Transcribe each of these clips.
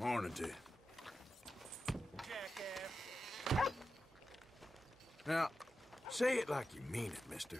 Morning to you. Jackass. Now, say it like you mean it, mister.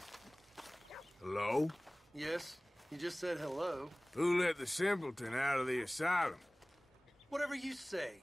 Hello? Yes, you just said hello. Who let the simpleton out of the asylum? Whatever you say.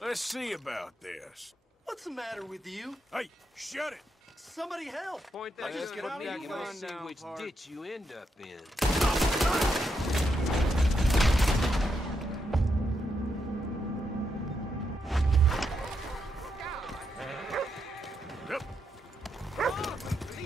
Let's see about this. What's the matter with you? Hey, shut it! Somebody help! Point that I just gun get at out of and here. we'll see which part. ditch you end up in. Ah!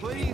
Please.